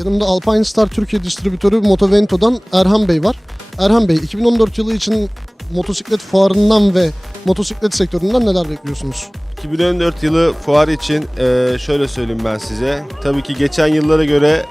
yanımda Alpine Star Türkiye distribütörü Motovento'dan Erhan Bey var. Erhan Bey 2014 yılı için motosiklet fuarından ve motosiklet sektöründen neler bekliyorsunuz? 2014 yılı fuar için e, şöyle söyleyeyim ben size. Tabii ki geçen yıllara göre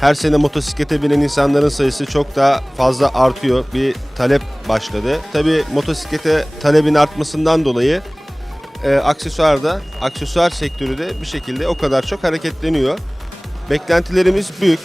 her sene motosiklete binen insanların sayısı çok daha fazla artıyor. Bir talep başladı. Tabii motosiklete talebin artmasından dolayı e, aksesuarda, aksesuar sektörü de bir şekilde o kadar çok hareketleniyor. Beklentilerimiz büyük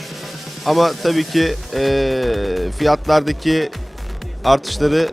ama tabii ki e, fiyatlardaki artışları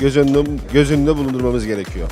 göz önünde, göz önünde bulundurmamız gerekiyor.